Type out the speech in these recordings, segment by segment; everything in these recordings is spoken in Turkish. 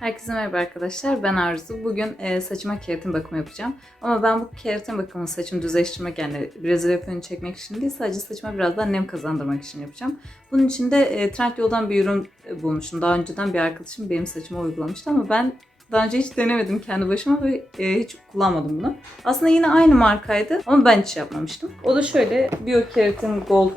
Herkese merhaba arkadaşlar. Ben Arzu. Bugün e, saçıma keratin bakımı yapacağım. Ama ben bu keratin bakımını saçımı düzleştirmek yani Brezilya fönü çekmek için değil sadece saçıma biraz daha nem kazandırmak için yapacağım. Bunun için de e, Trendyol'dan bir ürün e, bulmuştum. Daha önceden bir arkadaşım benim saçıma uygulamıştı ama ben daha önce hiç denemedim kendi başıma ve e, hiç kullanmadım bunu. Aslında yine aynı markaydı ama ben hiç yapmamıştım. O da şöyle Biokeratin Gold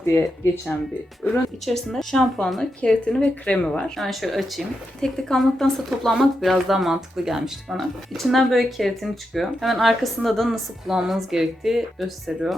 diye geçen bir ürün. İçerisinde şampuanı, keratini ve kremi var. Hemen şöyle açayım. Tek tek almaktansa toplanmak biraz daha mantıklı gelmişti bana. İçinden böyle keratin çıkıyor. Hemen arkasında da nasıl kullanmanız gerektiği gösteriyor.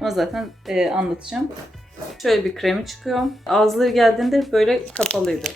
Ama zaten e, anlatacağım. Şöyle bir kremi çıkıyor. Ağızları geldiğinde böyle kapalıydı.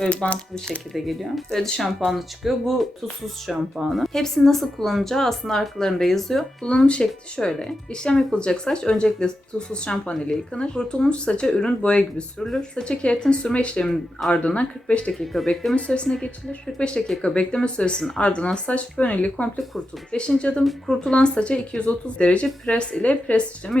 Böyle bantlı bir şekilde geliyor. Böyle şampuanı çıkıyor. Bu tuzsuz şampuanı. Hepsini nasıl kullanacağı aslında arkalarında yazıyor. Kullanım şekli şöyle. İşlem yapılacak saç öncelikle tuzsuz şampuan ile yıkanır. Kurutulmuş saça ürün boya gibi sürülür. Saça keratin sürme işleminin ardından 45 dakika bekleme süresine geçilir. 45 dakika bekleme süresinin ardından saç fön ile komple kurutulur. 5. adım kurutulan saça 230 derece pres ile pres işlemi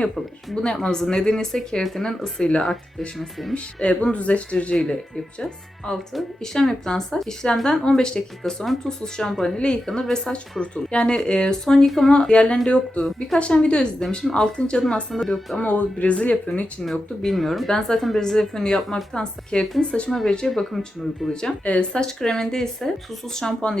yapılır. Bunu yapmamızın nedeni ise keratinin ısıyla aktifleşmesiymiş. E, bunu düzleştiriciyle yapacağız. 6. İşlem yapılan işlemden 15 dakika sonra tuzsuz şampuan ile yıkanır ve saç kurutulur. Yani e, son yıkama diğerlerinde yoktu. Birkaç tane video izlemiştim. 6. adım aslında yoktu ama o Brezilya fönü için mi yoktu bilmiyorum. Ben zaten Brezilya fönü yapmaktansa keratin saçıma vereceği bakım için uygulayacağım. E, saç kreminde ise tuzsuz şampuanla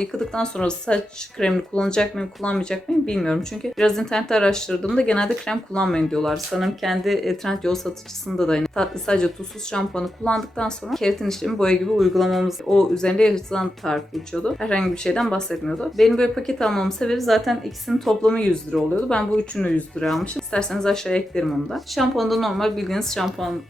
yıkadıktan sonra saç kremini kullanacak mıyım kullanmayacak mıyım bilmiyorum. Çünkü biraz internette araştırdığımda genelde krem kullanmayın diyorlar. Sanırım kendi e, Trendyol satıcısında da yine tatlı sadece tuzsuz şampuanı kullandıktan sonra keratin işlemi boya gibi uygulamamız o üzerinde yazılan tarif geçiyordu. Herhangi bir şeyden bahsetmiyordu. Benim böyle paket almamın sebebi zaten ikisinin toplamı 100 lira oluyordu. Ben bu üçünü 100 lira almışım. İsterseniz aşağıya eklerim onu da. Şampuanı da normal bildiğiniz şampuan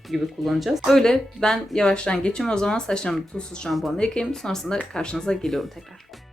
gibi kullanacağız. Öyle ben yavaştan geçeyim o zaman saçlarımı tuzsuz şampuanla yıkayayım. Sonrasında karşınıza geliyorum tekrar.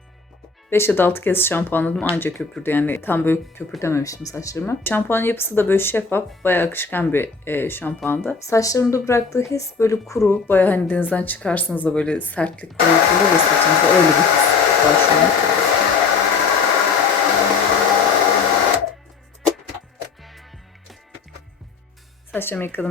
5 ya da 6 kez şampuanladım ancak köpürdü yani tam böyle köpürtememiştim saçlarımı. Şampuan yapısı da böyle şeffaf, bayağı akışkan bir e, şampuandı. Saçlarımda bıraktığı his böyle kuru, bayağı hani denizden çıkarsınız da böyle sertlik bırakılır ve saçınızda öyle bir his var şu an.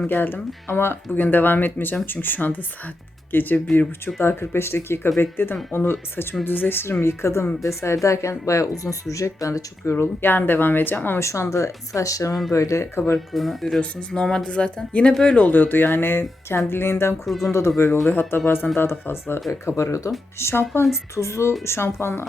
Geldim ama bugün devam etmeyeceğim çünkü şu anda saat gece bir buçuk daha 45 dakika bekledim. Onu saçımı düzleştirdim, yıkadım vesaire derken bayağı uzun sürecek. Ben de çok yoruldum. Yarın devam edeceğim ama şu anda saçlarımın böyle kabarıklığını görüyorsunuz. Normalde zaten yine böyle oluyordu yani kendiliğinden kuruduğunda da böyle oluyor. Hatta bazen daha da fazla böyle kabarıyordu. Şampuan, tuzlu şampuan,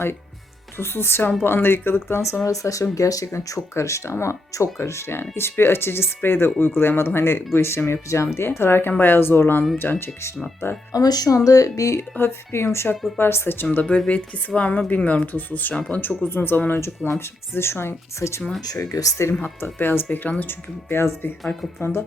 tuzsuz şampuanla yıkadıktan sonra saçlarım gerçekten çok karıştı ama çok karıştı yani. Hiçbir açıcı sprey de uygulayamadım hani bu işlemi yapacağım diye. Tararken bayağı zorlandım, can çekiştim hatta. Ama şu anda bir hafif bir yumuşaklık var saçımda. Böyle bir etkisi var mı bilmiyorum tuzsuz şampuanı. Çok uzun zaman önce kullanmıştım. Size şu an saçımı şöyle göstereyim hatta beyaz bir ekranda çünkü beyaz bir arka fonda.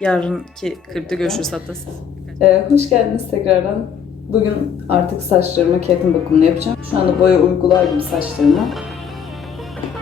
Yarınki klipte görüşürüz hatta siz. Ee, hoş geldiniz tekrardan. Bugün artık saçlarıma keratin bakımını yapacağım. Şu anda boya uygular gibi saçlarıma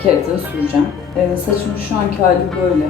keratin süreceğim. Ee, saçımın şu anki hali böyle.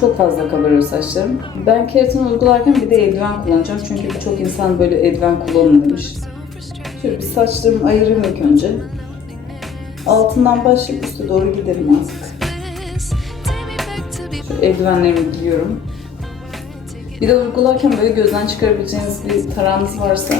Çok fazla kabarıyor saçlarım. Ben keratin uygularken bir de eldiven kullanacağım. Çünkü birçok insan böyle eldiven kullanın demiş. Şöyle bir saçlarımı ayırayım ilk önce. Altından başlayıp üste doğru gidelim artık. Şu eldivenlerimi giyiyorum. Bir de uygularken böyle gözden çıkarabileceğiniz bir tarağınız varsa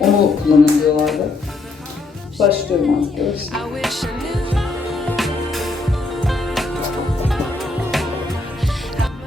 onu kullanın diyorlardı. Başlıyorum knew.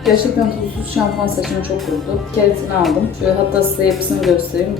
Gerçekten tuzsuz şampuan saçımı çok kuruttu. Keratini aldım. Şöyle hatta size yapısını göstereyim.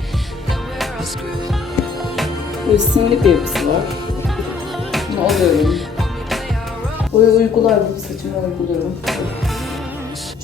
Böyle simli bir yapısı var. Bunu alıyorum. Boya uygular gibi saçıma uyguluyorum.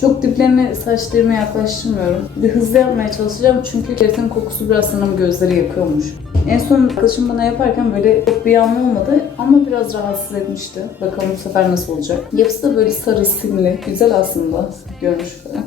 Çok diplerine saçlarımı yaklaştırmıyorum. Bir hızlı yapmaya çalışacağım çünkü keratin kokusu biraz sanırım gözleri yakıyormuş. En son arkadaşım bana yaparken böyle çok bir yanlı olmadı ama biraz rahatsız etmişti. Bakalım bu sefer nasıl olacak. Yapısı da böyle sarı, simli. Güzel aslında görünüş falan.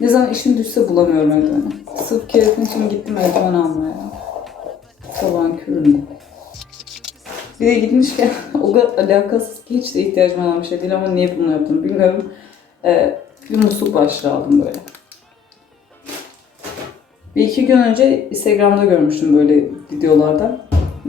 Ne zaman işim düşse bulamıyorum eldiveni. Sırf keratin için gittim eldiven almaya. Sabahın köründe. Bir de gitmişken o kadar alakasız ki hiç de ihtiyacım olan bir şey değil ama niye bunu yaptım bilmiyorum. Ee, bir musluk başlığı aldım böyle. Bir iki gün önce Instagram'da görmüştüm böyle videolarda.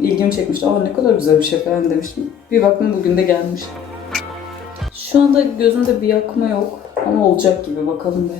İlgimi çekmişti. Aa ne kadar güzel bir şey falan demiştim. Bir baktım bugün de gelmiş. Şu anda gözümde bir yakma yok. Ama olacak gibi bakalım be.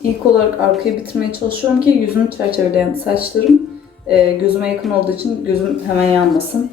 İlk olarak arkayı bitirmeye çalışıyorum ki yüzümü çerçeveleyen saçlarım e, gözüme yakın olduğu için gözüm hemen yanmasın.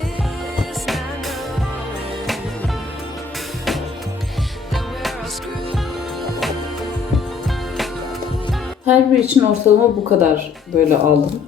Her bir için ortalama bu kadar böyle aldım.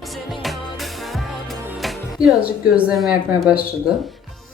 Birazcık gözlerimi yakmaya başladı.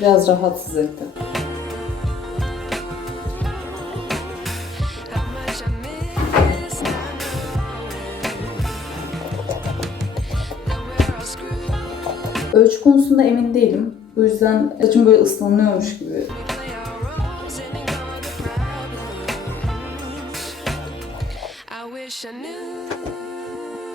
Biraz rahatsız etti. Ölçü konusunda emin değilim. Bu yüzden saçım böyle ıslanıyormuş gibi.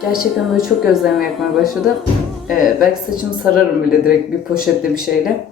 Gerçekten böyle çok gözlerimi yakmaya başladı. Ee, belki saçımı sararım bile direkt bir poşetle bir şeyle.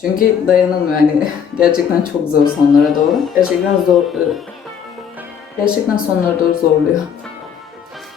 Çünkü dayanılmıyor yani. Gerçekten çok zor sonlara doğru. Gerçekten zor. e, Gerçekten sonlara doğru zorluyor.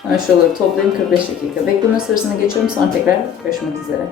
Ben şuraları toplayayım 45 dakika. Bekleme sırasına geçiyorum sonra tekrar görüşmek üzere.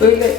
Böyle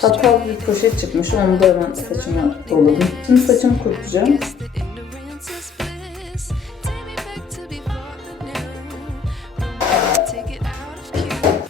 Hatta bir poşet çıkmış. Onu da hemen saçıma doladım. Şimdi saçımı kurutacağım.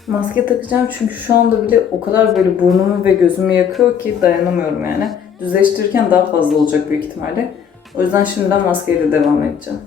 Maske takacağım çünkü şu anda bile o kadar böyle burnumu ve gözümü yakıyor ki dayanamıyorum yani. Düzleştirirken daha fazla olacak büyük ihtimalle. O yüzden şimdiden maskeyle devam edeceğim.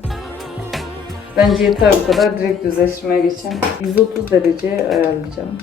Bence yeter bu kadar. Direkt düzleştirmeye geçeceğim. 130 dereceye ayarlayacağım.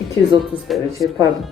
230 derece pardon.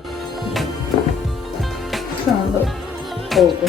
Şu anda oldu.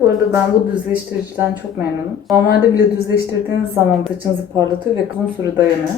Bu arada ben bu düzleştiriciden çok memnunum. Normalde bile düzleştirdiğiniz zaman saçınızı parlatıyor ve uzun süre dayanıyor.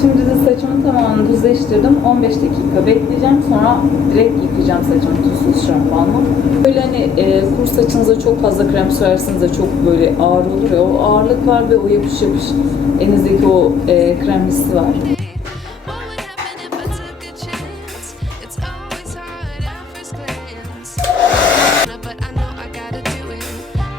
Şimdi de saçımın tamamını düzleştirdim. 15 dakika bekleyeceğim. Sonra direkt yıkayacağım saçımı tuzsuz şampuanla. Böyle hani e, kuru saçınıza çok fazla krem sürersiniz de çok böyle ağır olur ya. O ağırlık var ve o yapış yapış elinizdeki o e, krem hissi var.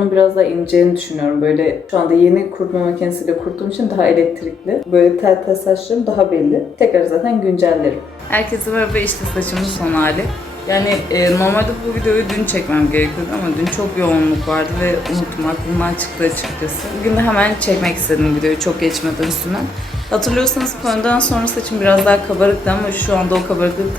Bunu biraz daha ineceğini düşünüyorum. Böyle şu anda yeni kurutma makinesiyle kuruttuğum için daha elektrikli. Böyle tel tel saçlarım daha belli. Tekrar zaten güncellerim. Herkese merhaba işte saçımın son hali. Yani e, normalde bu videoyu dün çekmem gerekiyordu ama dün çok yoğunluk vardı ve unuttum aklımdan çıktı açıkçası. Bugün de hemen çekmek istedim videoyu çok geçmeden üstünden. Hatırlıyorsanız fönden sonra saçım biraz daha kabarıktı ama şu anda o kabarıklık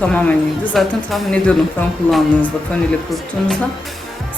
tamamen iyiydi. Zaten tahmin ediyordum fön kullandığınızda, fön ile kuruttuğunuzda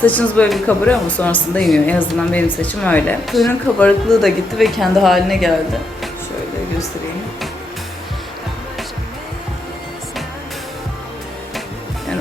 Saçınız böyle bir kabarıyor ama sonrasında iniyor. En azından benim saçım öyle. Fönün kabarıklığı da gitti ve kendi haline geldi. Şöyle göstereyim.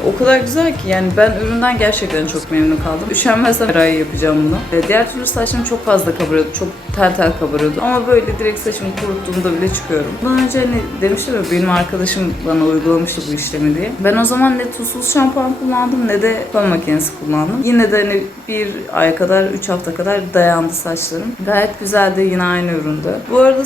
O kadar güzel ki yani ben üründen gerçekten çok memnun kaldım. Üşenmezsem her ay yapacağım bunu. Ee, Diğer türlü saçlarım çok fazla kabarıyordu. Çok tel tel kabarıyordu. Ama böyle direkt saçımı kuruttuğumda bile çıkıyorum. Bundan önce hani demiştim ya benim arkadaşım bana uygulamıştı bu işlemi diye. Ben o zaman ne tuzsuz şampuan kullandım ne de fön makinesi kullandım. Yine de hani bir ay kadar, üç hafta kadar dayandı saçlarım. Gayet güzeldi yine aynı üründü. Bu arada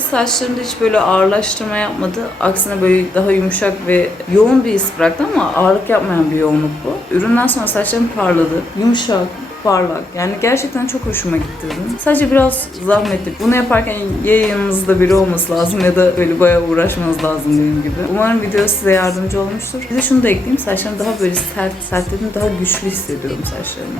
saçlarımda hiç böyle ağırlaştırma yapmadı. Aksine böyle daha yumuşak ve yoğun bir his bıraktı ama ağırlık yapmayan bir yoğunluk bu. Üründen sonra saçlarım parladı. Yumuşak, parlak. Yani gerçekten çok hoşuma gitti ürün. Sadece biraz zahmetli. Bunu yaparken ya biri olması lazım ya da böyle bayağı uğraşmanız lazım benim gibi. Umarım video size yardımcı olmuştur. Bir de şunu da ekleyeyim. Saçlarım daha böyle sert, sertledim daha güçlü hissediyorum saçlarımı.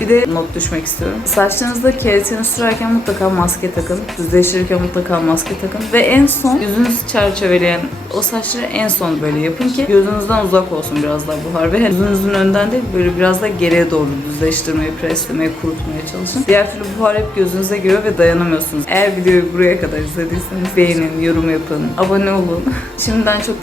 Bir de not düşmek istiyorum. Saçlarınızda keratini sürerken mutlaka maske takın. Düzleştirirken mutlaka maske takın. Ve en son yüzünüzü çerçeveleyen o saçları en son böyle yapın ki gözünüzden uzak olsun biraz daha buhar. Ve yüzünüzün önden değil böyle biraz da geriye doğru düzleştirmeye, preslemeye, kurutmaya çalışın. Diğer türlü buhar hep gözünüze giriyor ve dayanamıyorsunuz. Eğer videoyu buraya kadar izlediyseniz beğenin, yorum yapın, abone olun. Şimdiden çok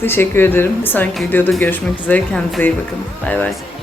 teşekkür ederim. Bir sonraki videoda görüşmek üzere. Kendinize iyi bakın. Bay bay.